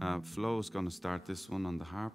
Uh, Flo's going to start this one on the harp.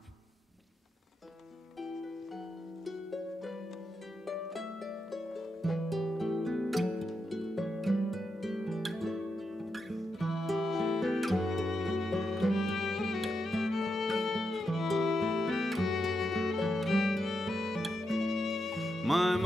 My and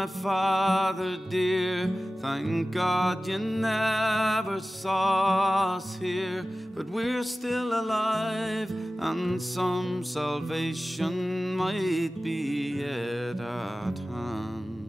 my father dear, thank God you never saw us here, but we're still alive, and some salvation might be yet at hand.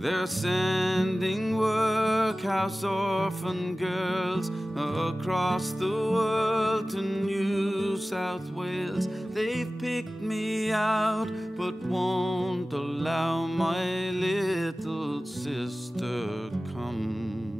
They're sending workhouse orphan girls across the world to New South Wales. They've picked me out, but won't allow my little sister come.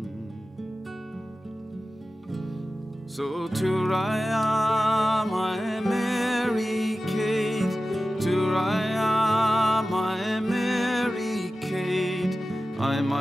So to Raya,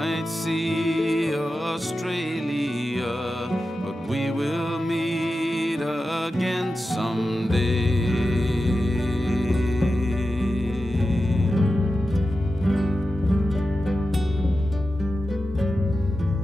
might see Australia, but we will meet again someday.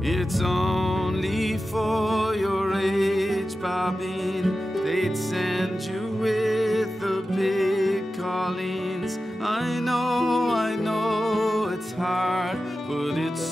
It's only for your age, Bobbine. They'd send you with the big callings. I know, I know it's hard, but it's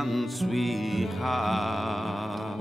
chance we have.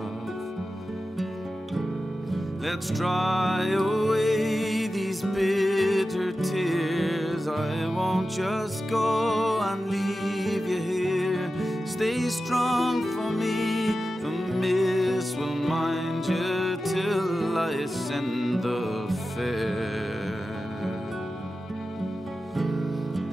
Let's dry away these bitter tears. I won't just go and leave you here. Stay strong for me. The mist will mind you till I send the fare.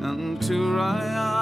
And to Raya,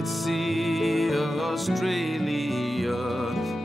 I might see Australia,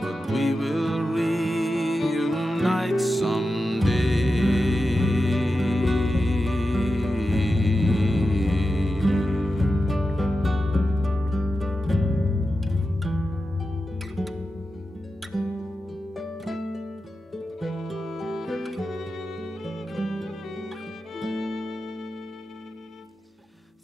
but we will reunite someday.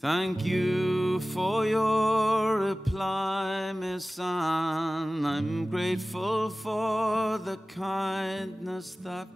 Thank you for your reply, Miss Anne. I'm grateful for the kindness that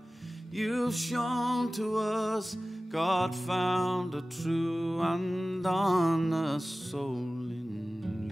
you've shown to us. God found a true and honest soul in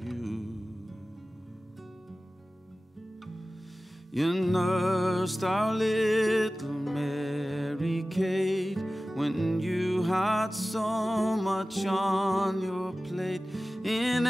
you. You nursed our little Mary Kate when you had so much on your plate. In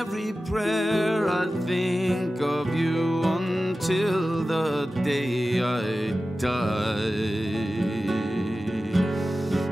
every prayer, I think of you until the day I die.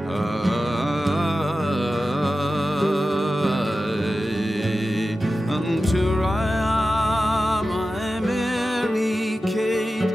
I, until my Mary Kate,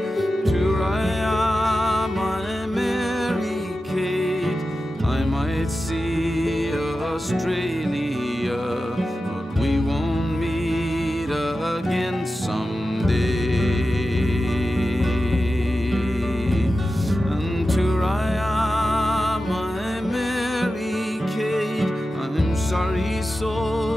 to I am my Mary Kate, I might see Australia,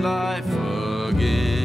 life again.